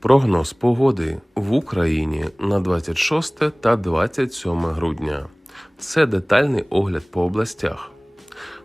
Прогноз погоди в Україні на 26 та 27 грудня. Це детальний огляд по областях.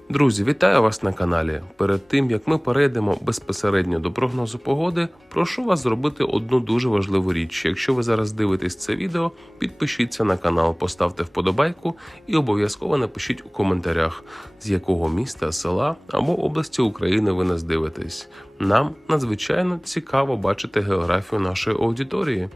Друзі, вітаю вас на каналі. Перед тим як ми перейдемо безпосередньо до прогнозу погоди, прошу вас зробити одну дуже важливу річ. Якщо ви зараз дивитесь це відео, підпишіться на канал, поставте вподобайку і обов'язково напишіть у коментарях, з якого міста, села або області України ви нас дивитесь. Нам надзвичайно цікаво бачити географію нашої аудиторії.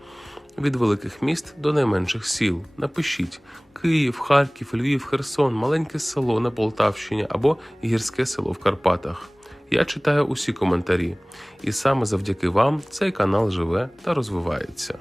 Від великих міст до найменших сіл. Напишіть Київ, Харків, Львів, Херсон, маленьке село на Полтавщині або гірське село в Карпатах. Я читаю усі коментарі, і саме завдяки вам цей канал живе та розвивається.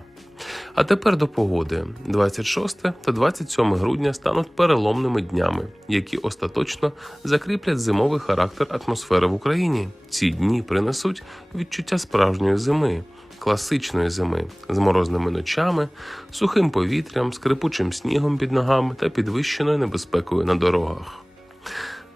А тепер до погоди. 26 та 27 грудня стануть переломними днями, які остаточно закріплять зимовий характер атмосфери в Україні. Ці дні принесуть відчуття справжньої зими, класичної зими з морозними ночами, сухим повітрям, скрипучим снігом під ногами та підвищеною небезпекою на дорогах.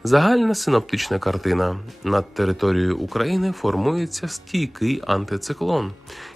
Загальна синоптична картина над територією України формується стійкий антициклон,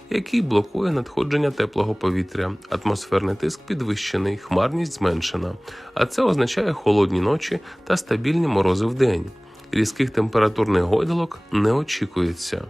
який блокує надходження теплого повітря. Атмосферний тиск підвищений, хмарність зменшена, а це означає холодні ночі та стабільні морози в день. Різких температурних гойдалок не очікується,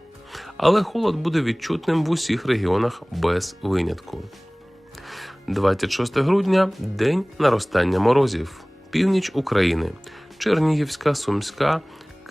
але холод буде відчутним в усіх регіонах без винятку. 26 грудня день наростання морозів. Північ України. Чернігівська, Сумська,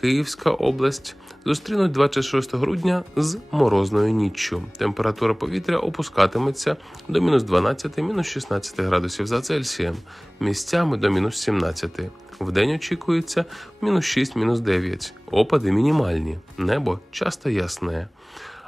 Київська область зустрінуть 26 грудня з морозною ніччю. Температура повітря опускатиметься до мінус 12, мінус 16 градусів за Цельсієм, місцями до мінус 17. Вдень очікується мінус 6, мінус 9. Опади мінімальні, небо часто ясне.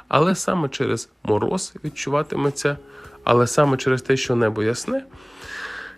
Але саме через мороз відчуватиметься, але саме через те, що небо ясне.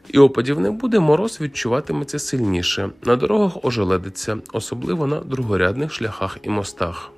І опадів не буде, мороз відчуватиметься сильніше. На дорогах ожеледиться, особливо на другорядних шляхах і мостах.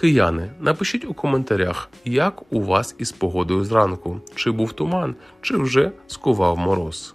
Кияни, напишіть у коментарях, як у вас із погодою зранку, чи був туман, чи вже скував мороз.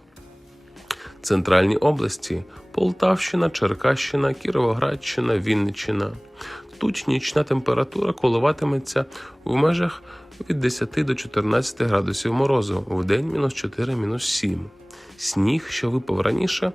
Центральні області Полтавщина, Черкащина, Кіровоградщина, Вінниччина. Тут нічна температура коливатиметься в межах від 10 до 14 градусів морозу, в день мінус 4, мінус 7. Сніг, що випав раніше,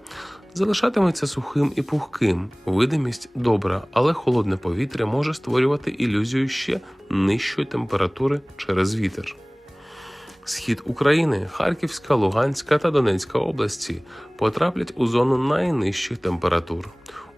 залишатиметься сухим і пухким. Видимість добра, але холодне повітря може створювати ілюзію ще нижчої температури через вітер. Схід України, Харківська, Луганська та Донецька області потраплять у зону найнижчих температур.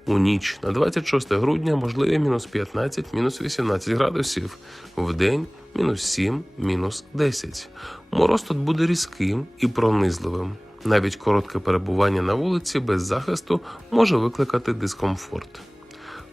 У ніч на 26 грудня можливі мінус 15, мінус 18 градусів, в день мінус 7, мінус 10. Мороз тут буде різким і пронизливим. Навіть коротке перебування на вулиці без захисту може викликати дискомфорт.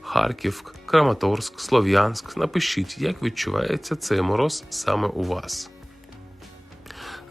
Харків, Краматорськ, Слов'янськ. Напишіть, як відчувається цей мороз саме у вас.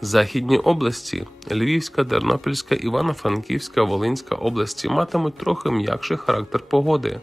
Західні області Львівська, Тернопільська, Івано-Франківська, Волинська області матимуть трохи м'якший характер погоди,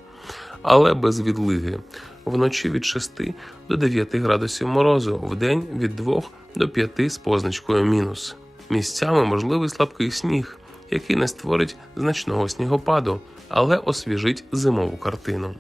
але без відлиги. Вночі від 6 до 9 градусів морозу, вдень від 2 до 5 з позначкою мінус. Місцями можливий слабкий сніг, який не створить значного снігопаду, але освіжить зимову картину.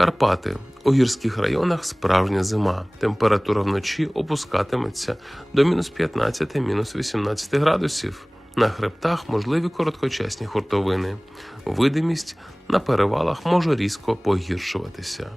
Карпати у гірських районах справжня зима. Температура вночі опускатиметься до мінус 15 мінус 18 градусів. На хребтах можливі короткочасні хуртовини. Видимість на перевалах може різко погіршуватися.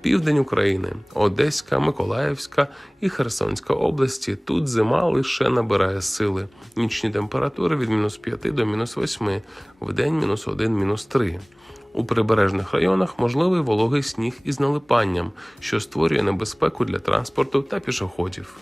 Південь України, Одеська, Миколаївська і Херсонська області. Тут зима лише набирає сили. Нічні температури від мінус 5 до мінус 8, вдень мінус 1, мінус 3. У прибережних районах можливий вологий сніг із налипанням, що створює небезпеку для транспорту та пішоходів.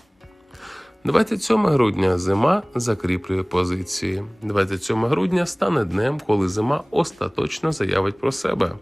27 грудня зима закріплює позиції. 27 грудня стане днем, коли зима остаточно заявить про себе.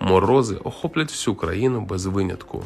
Морози охоплять всю країну без винятку.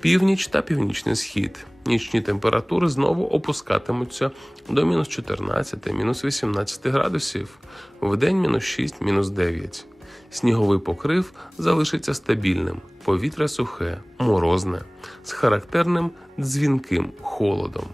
Північ та північний схід. Нічні температури знову опускатимуться до мінус 14, мінус 18 градусів, вдень мінус 6, мінус 9. Сніговий покрив залишиться стабільним, повітря сухе, морозне, з характерним дзвінким холодом.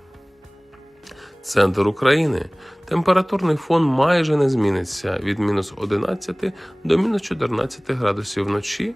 Центр України температурний фон майже не зміниться від мінус 11 до мінус 14 градусів вночі,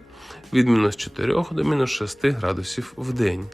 від мінус 4 до мінус 6 градусів в день.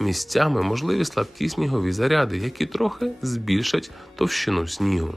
Місцями можливі слабкі снігові заряди, які трохи збільшать товщину снігу.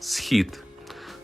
Схід.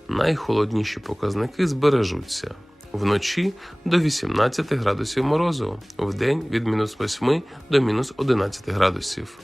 Найхолодніші показники збережуться. Вночі до 18 градусів морозу, вдень від мінус 8 до мінус 11 градусів.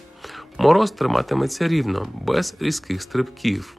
Мороз триматиметься рівно, без різких стрибків,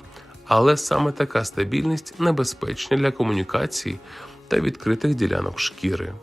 але саме така стабільність небезпечна для комунікацій та відкритих ділянок шкіри.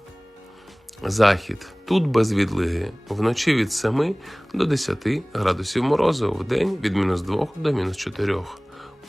Захід. Тут без відлиги. Вночі від 7 до 10 градусів морозу, вдень від мінус 2 до мінус 4.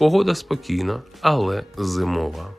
Погода спокійна, але зимова.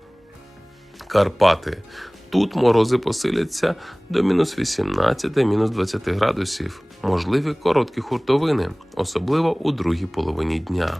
Карпати. Тут морози посиляться до мінус 18, мінус 20 градусів. Можливі короткі хуртовини, особливо у другій половині дня.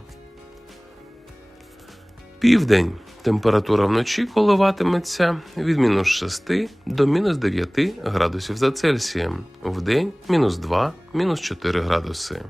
Південь. Температура вночі коливатиметься від мінус 6 до мінус 9 градусів за Цельсієм, вдень мінус 2, мінус 4 градуси.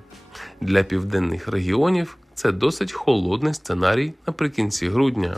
Для південних регіонів це досить холодний сценарій наприкінці грудня.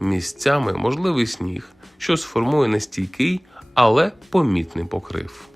Місцями можливий сніг, що сформує нестійкий, але помітний покрив.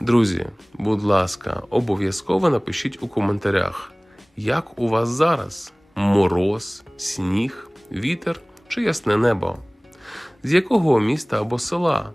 Друзі, будь ласка, обов'язково напишіть у коментарях, як у вас зараз мороз, сніг, вітер чи ясне небо? З якого міста або села?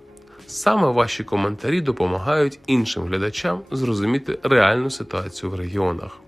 Саме ваші коментарі допомагають іншим глядачам зрозуміти реальну ситуацію в регіонах.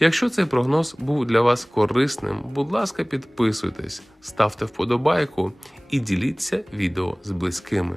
Якщо цей прогноз був для вас корисним, будь ласка, підписуйтесь, ставте вподобайку і діліться відео з близькими.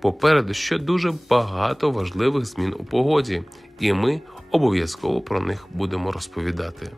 Попереду ще дуже багато важливих змін у погоді, і ми обов'язково про них будемо розповідати.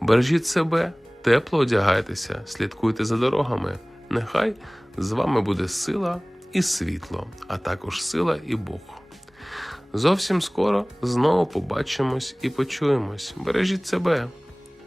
Бережіть себе, тепло одягайтеся, слідкуйте за дорогами. Нехай з вами буде сила і світло, а також сила і Бог. Зовсім скоро знову побачимось і почуємось. Бережіть себе.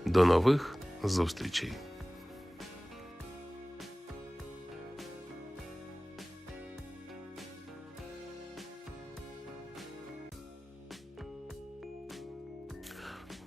До нових зустрічей!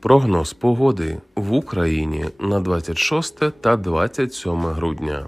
Прогноз погоди в Україні на 26 та 27 грудня.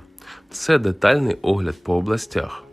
Це детальний огляд по областях.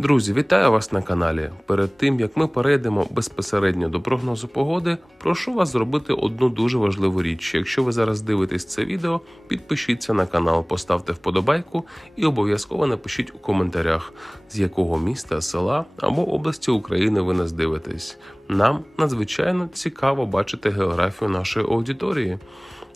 Друзі, вітаю вас на каналі. Перед тим як ми перейдемо безпосередньо до прогнозу погоди, прошу вас зробити одну дуже важливу річ. Якщо ви зараз дивитесь це відео, підпишіться на канал, поставте вподобайку і обов'язково напишіть у коментарях, з якого міста, села або області України ви нас дивитесь. Нам надзвичайно цікаво бачити географію нашої аудиторії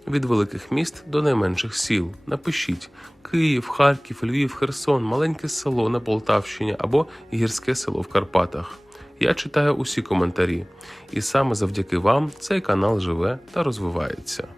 від великих міст до найменших сіл. Напишіть Київ, Харків, Львів, Херсон, маленьке село на Полтавщині або гірське село в Карпатах. Я читаю усі коментарі, і саме завдяки вам цей канал живе та розвивається.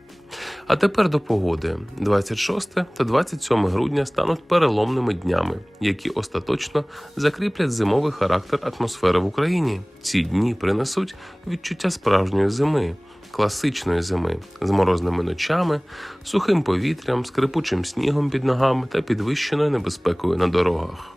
А тепер до погоди. 26 та 27 грудня стануть переломними днями, які остаточно закріплять зимовий характер атмосфери в Україні. Ці дні принесуть відчуття справжньої зими, класичної зими з морозними ночами, сухим повітрям, скрипучим снігом під ногами та підвищеною небезпекою на дорогах.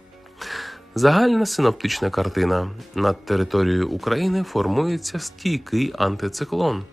Загальна синоптична картина над територією України формується стійкий антициклон,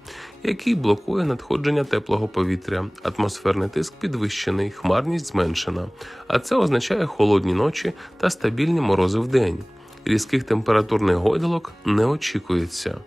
який блокує надходження теплого повітря, атмосферний тиск підвищений, хмарність зменшена. А це означає холодні ночі та стабільні морози в день. Різких температурних гойдалок не очікується.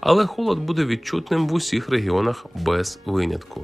Але холод буде відчутним в усіх регіонах без винятку.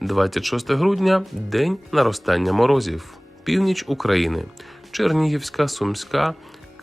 26 грудня день наростання морозів. Північ України. Чернігівська, Сумська,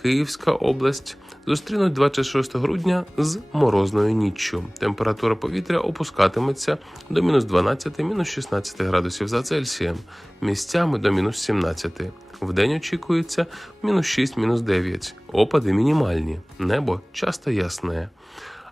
Київська область зустрінуть 26 грудня з морозною ніччю. Температура повітря опускатиметься до мінус 12 мінус 16 градусів за Цельсієм, місцями до мінус 17. Вдень очікується мінус 6, мінус 9. Опади мінімальні, небо часто ясне.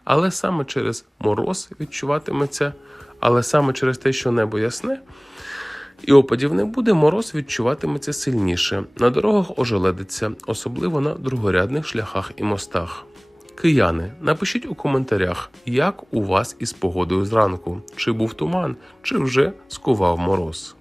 Але саме через мороз відчуватиметься, але саме через те, що небо ясне. І опадів не буде, мороз відчуватиметься сильніше. На дорогах ожеледиться, особливо на другорядних шляхах і мостах. Кияни, напишіть у коментарях, як у вас із погодою зранку, чи був туман, чи вже скував мороз.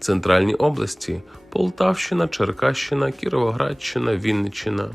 Центральні області Полтавщина, Черкащина, Кіровоградщина, Вінниччина.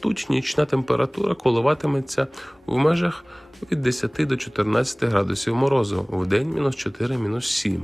Тут нічна температура коливатиметься в межах від 10 до 14 градусів морозу, в день мінус 4, мінус 7.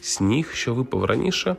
Сніг, що випав раніше,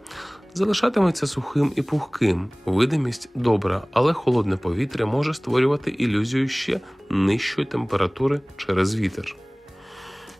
залишатиметься сухим і пухким. Видимість добра, але холодне повітря може створювати ілюзію ще нижчої температури через вітер.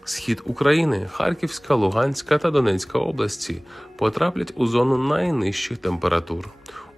Схід України, Харківська, Луганська та Донецька області потраплять у зону найнижчих температур.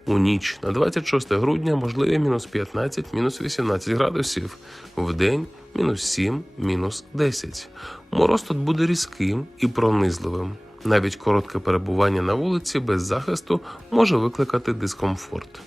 У ніч на 26 грудня можливі мінус 15, мінус 18 градусів, в день мінус 7, мінус 10. Мороз тут буде різким і пронизливим. Навіть коротке перебування на вулиці без захисту може викликати дискомфорт.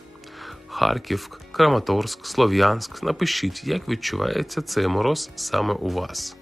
Харків, Краматорськ, Слов'янськ. Напишіть, як відчувається цей мороз саме у вас.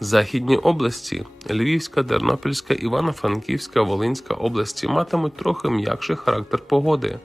Західні області Львівська, Тернопільська, Івано-Франківська, Волинська області матимуть трохи м'якший характер погоди,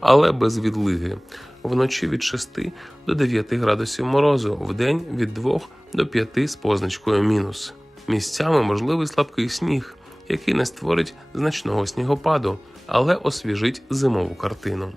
але без відлиги. Вночі від 6 до 9 градусів морозу, вдень від 2 до 5 з позначкою мінус. Місцями можливий слабкий сніг, який не створить значного снігопаду, але освіжить зимову картину.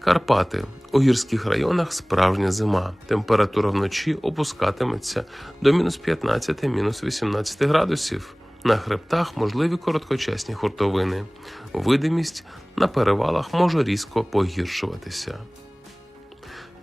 Карпати у гірських районах справжня зима. Температура вночі опускатиметься до мінус 15 мінус 18 градусів. На хребтах можливі короткочасні хуртовини. Видимість на перевалах може різко погіршуватися.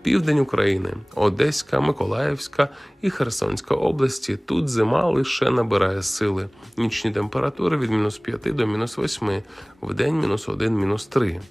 Південь України, Одеська, Миколаївська і Херсонська області. Тут зима лише набирає сили. Нічні температури від мінус 5 до мінус 8, в день мінус 1, мінус 3.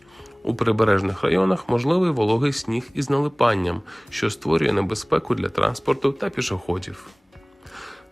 У прибережних районах можливий вологий сніг із налипанням, що створює небезпеку для транспорту та пішоходів.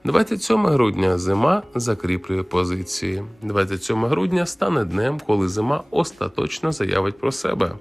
27 грудня зима закріплює позиції. 27 грудня стане днем, коли зима остаточно заявить про себе.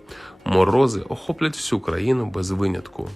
Морози охоплять всю країну без винятку.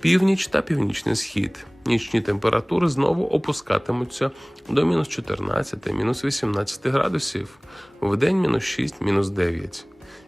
Північ та північний схід. Нічні температури знову опускатимуться до мінус 14, мінус 18 градусів, вдень мінус 6, мінус 9.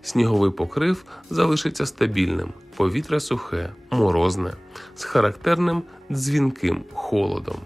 Сніговий покрив залишиться стабільним, повітря сухе, морозне, з характерним дзвінким холодом.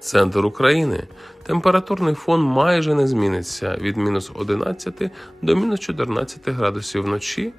Центр України. Температурний фон майже не зміниться від мінус 11 до мінус 14 градусів вночі,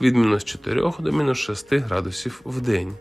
від мінус 4 до мінус 6 градусів в день.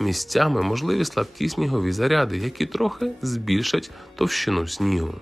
Місцями можливі слабкі снігові заряди, які трохи збільшать товщину снігу.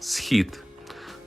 Схід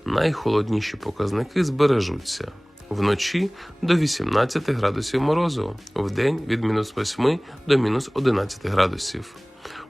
найхолодніші показники збережуться. Вночі до 18 градусів морозу, вдень від мінус 8 до мінус 11 градусів.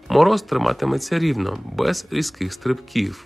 Мороз триматиметься рівно, без різких стрибків,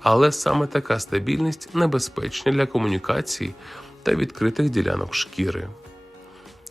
але саме така стабільність небезпечна для комунікацій та відкритих ділянок шкіри.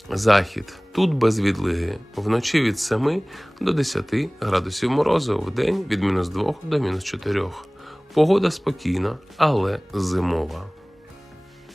Захід тут без відлиги, вночі від 7 до 10 градусів морозу, вдень від мінус 2 до мінус 4. Погода спокійна, але зимова.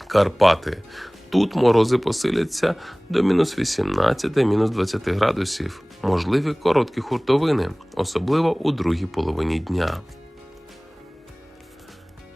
Карпати. Тут морози посиляться до мінус 18, мінус 20 градусів. Можливі короткі хуртовини, особливо у другій половині дня.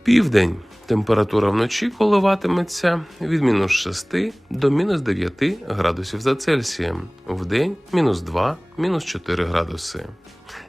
Південь. Температура вночі коливатиметься від мінус 6 до мінус 9 градусів за Цельсієм, вдень мінус 2, мінус 4 градуси.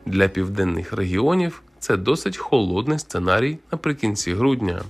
Для південних регіонів це досить холодний сценарій наприкінці грудня.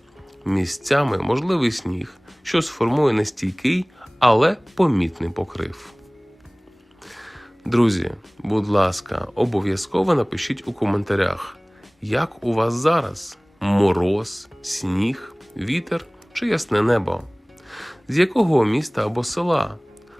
Місцями можливий сніг, що сформує нестійкий, але помітний покрив. Друзі, будь ласка, обов'язково напишіть у коментарях, як у вас зараз мороз, сніг, вітер чи ясне небо, з якого міста або села.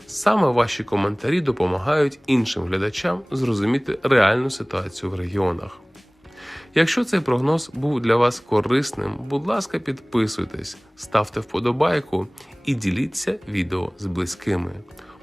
Саме ваші коментарі допомагають іншим глядачам зрозуміти реальну ситуацію в регіонах. Якщо цей прогноз був для вас корисним, будь ласка, підписуйтесь, ставте вподобайку і діліться відео з близькими.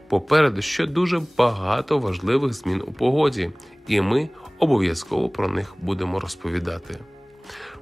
Попереду ще дуже багато важливих змін у погоді, і ми обов'язково про них будемо розповідати.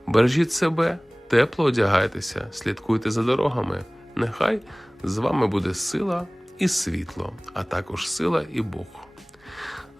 Бережіть себе, тепло одягайтеся, слідкуйте за дорогами. Нехай з вами буде сила і світло, а також сила і Бог.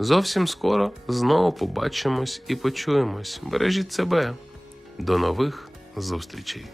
Зовсім скоро знову побачимось і почуємось. Бережіть себе. До нових зустрічей!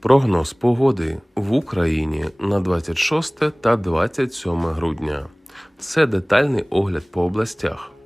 Прогноз погоди в Україні на 26 та 27 грудня. Це детальний огляд по областях.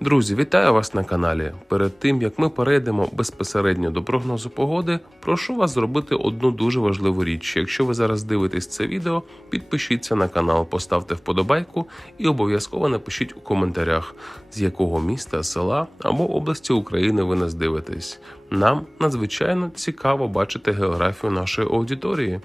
Друзі, вітаю вас на каналі. Перед тим як ми перейдемо безпосередньо до прогнозу погоди, прошу вас зробити одну дуже важливу річ. Якщо ви зараз дивитесь це відео, підпишіться на канал, поставте вподобайку і обов'язково напишіть у коментарях, з якого міста, села або області України ви нас дивитесь. Нам надзвичайно цікаво бачити географію нашої аудиторії.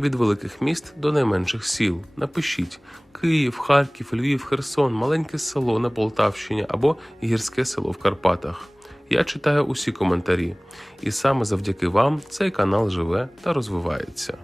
Від великих міст до найменших сіл. Напишіть Київ, Харків, Львів, Херсон, маленьке село на Полтавщині або гірське село в Карпатах. Я читаю усі коментарі, і саме завдяки вам цей канал живе та розвивається.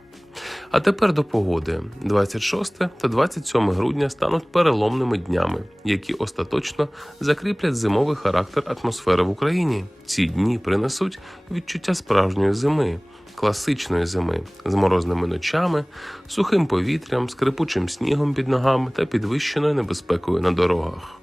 А тепер до погоди. 26 та 27 грудня стануть переломними днями, які остаточно закріплять зимовий характер атмосфери в Україні. Ці дні принесуть відчуття справжньої зими, класичної зими з морозними ночами, сухим повітрям, скрипучим снігом під ногами та підвищеною небезпекою на дорогах.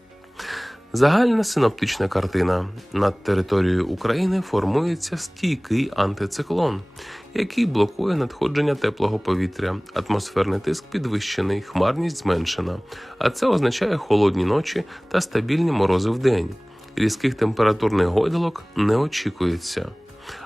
Загальна синоптична картина над територією України формується стійкий антициклон, який блокує надходження теплого повітря. Атмосферний тиск підвищений, хмарність зменшена. А це означає холодні ночі та стабільні морози в день. Різких температурних гойдалок не очікується.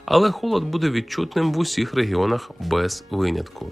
Але холод буде відчутним в усіх регіонах без винятку.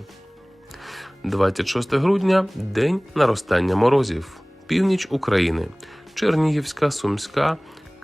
26 грудня день наростання морозів. Північ України. Чернігівська, Сумська,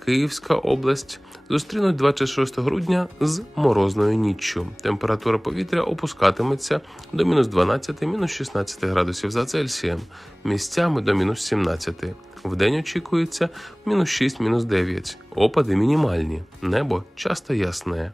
Київська область зустрінуть 26 грудня з морозною ніччю. Температура повітря опускатиметься до мінус 12 мінус 16 градусів за Цельсієм, місцями до мінус 17. Вдень очікується мінус 6, мінус 9. Опади мінімальні, небо часто ясне.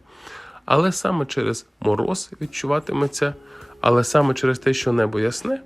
Але саме через мороз відчуватиметься, але саме через те, що небо ясне.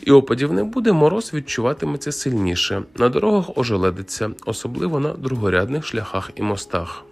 І опадів не буде, мороз відчуватиметься сильніше. На дорогах ожеледиться, особливо на другорядних шляхах і мостах.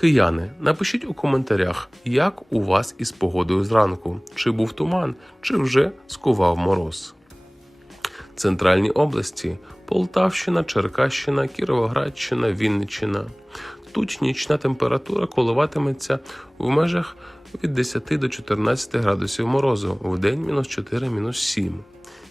Кияни, напишіть у коментарях, як у вас із погодою зранку, чи був туман, чи вже скував мороз. Центральні області Полтавщина, Черкащина, Кіровоградщина, Вінниччина. Тут нічна температура коливатиметься в межах від 10 до 14 градусів морозу, в день мінус 4, мінус 7.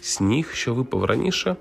Сніг, що випав раніше,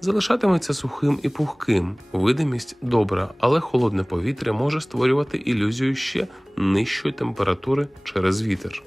залишатиметься сухим і пухким. Видимість добра, але холодне повітря може створювати ілюзію ще нижчої температури через вітер.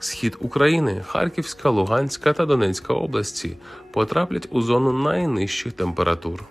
Схід України, Харківська, Луганська та Донецька області потраплять у зону найнижчих температур.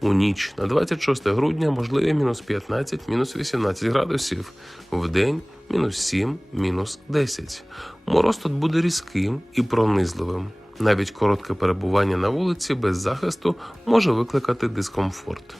У ніч на 26 грудня можливі мінус 15, мінус 18 градусів, в день мінус 7, мінус 10. Мороз тут буде різким і пронизливим. Навіть коротке перебування на вулиці без захисту може викликати дискомфорт.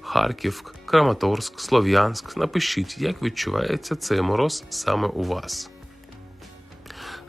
Харків, Краматорськ, Слов'янськ. Напишіть, як відчувається цей мороз саме у вас.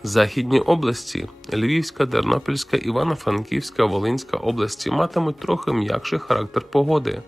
Західні області Львівська, Тернопільська, Івано-Франківська, Волинська області матимуть трохи м'якший характер погоди,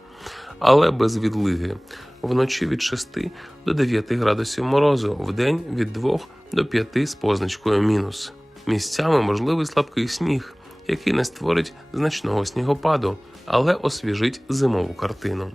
але без відлиги. Вночі від 6 до 9 градусів морозу, вдень від 2 до 5 з позначкою мінус. Місцями можливий слабкий сніг, який не створить значного снігопаду, але освіжить зимову картину.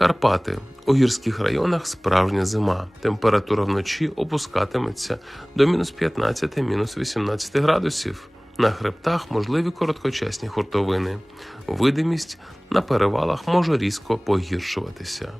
Карпати у гірських районах справжня зима. Температура вночі опускатиметься до мінус 15 мінус 18 градусів. На хребтах можливі короткочасні хуртовини. Видимість на перевалах може різко погіршуватися.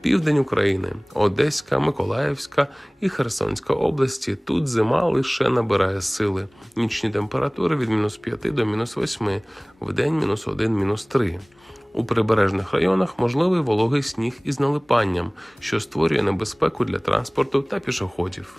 Південь України, Одеська, Миколаївська і Херсонська області. Тут зима лише набирає сили. Нічні температури від мінус 5 до мінус 8, в день мінус 1, мінус 3. У прибережних районах можливий вологий сніг із налипанням, що створює небезпеку для транспорту та пішоходів.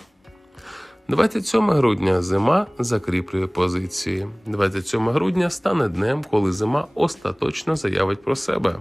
27 грудня зима закріплює позиції. 27 грудня стане днем, коли зима остаточно заявить про себе.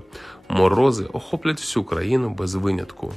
Морози охоплять всю країну без винятку.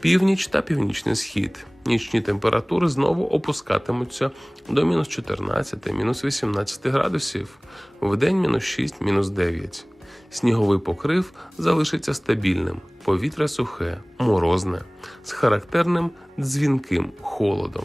Північ та північний схід. Нічні температури знову опускатимуться до мінус 14, мінус 18 градусів, вдень мінус 6, мінус 9. Сніговий покрив залишиться стабільним, повітря сухе, морозне, з характерним дзвінким холодом.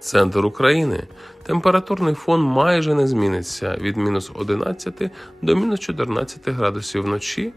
Центр України. Температурний фон майже не зміниться від мінус 11 до мінус 14 градусів вночі,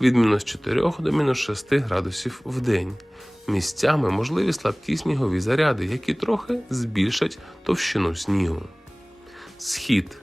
від мінус 4 до мінус 6 градусів в день. Місцями можливі слабкі снігові заряди, які трохи збільшать товщину снігу. Схід.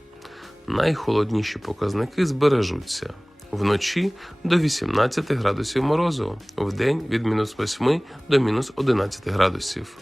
Найхолодніші показники збережуться. Вночі до 18 градусів морозу, вдень від мінус 8 до мінус 11 градусів.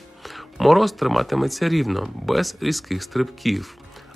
Мороз триматиметься рівно, без різких стрибків.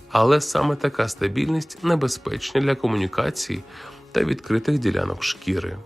Але саме така стабільність небезпечна для комунікацій та відкритих ділянок шкіри.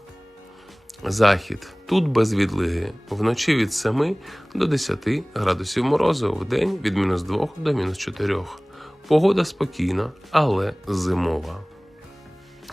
Захід. Тут без відлиги. Вночі від 7 до 10 градусів морозу, вдень від мінус 2 до мінус 4. Погода спокійна, але зимова.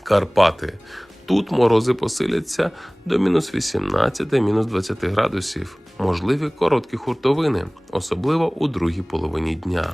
Карпати. Тут морози посиляться до мінус 18, мінус 20 градусів. Можливі короткі хуртовини, особливо у другій половині дня.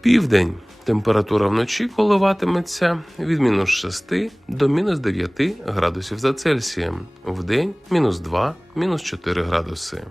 Південь. Температура вночі коливатиметься від мінус 6 до мінус 9 градусів за Цельсієм, вдень мінус 2, мінус 4 градуси.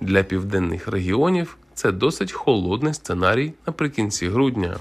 Для південних регіонів це досить холодний сценарій наприкінці грудня.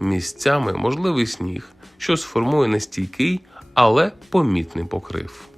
Місцями можливий сніг, що сформує нестійкий, але помітний покрив.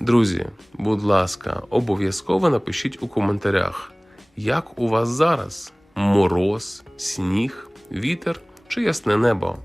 Друзі, будь ласка, обов'язково напишіть у коментарях, як у вас зараз мороз, сніг, вітер чи ясне небо?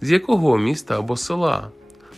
З якого міста або села?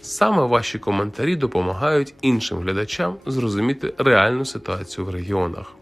Саме ваші коментарі допомагають іншим глядачам зрозуміти реальну ситуацію в регіонах.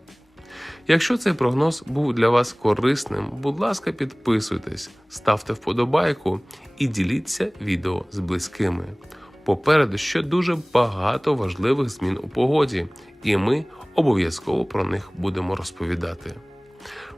Якщо цей прогноз був для вас корисним, будь ласка, підписуйтесь, ставте вподобайку і діліться відео з близькими. Попереду ще дуже багато важливих змін у погоді, і ми обов'язково про них будемо розповідати.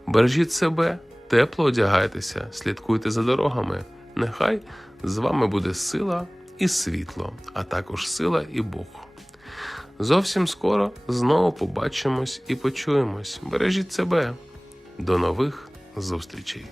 Бережіть себе, тепло одягайтеся, слідкуйте за дорогами. Нехай з вами буде сила і світло, а також сила і Бог. Зовсім скоро знову побачимось і почуємось. Бережіть себе. До нових зустрічей!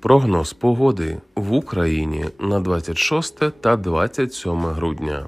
Прогноз погоди в Україні на 26 та 27 грудня.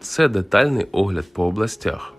Це детальний огляд по областях.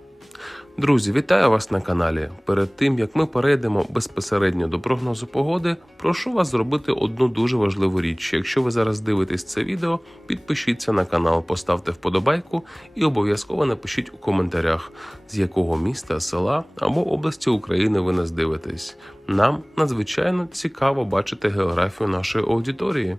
Друзі, вітаю вас на каналі. Перед тим як ми перейдемо безпосередньо до прогнозу погоди, прошу вас зробити одну дуже важливу річ. Якщо ви зараз дивитесь це відео, підпишіться на канал, поставте вподобайку і обов'язково напишіть у коментарях, з якого міста, села або області України ви нас дивитесь. Нам надзвичайно цікаво бачити географію нашої аудиторії.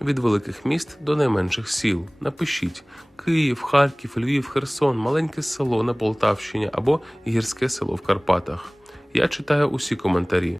Від великих міст до найменших сіл. Напишіть Київ, Харків, Львів, Херсон, маленьке село на Полтавщині або гірське село в Карпатах. Я читаю усі коментарі.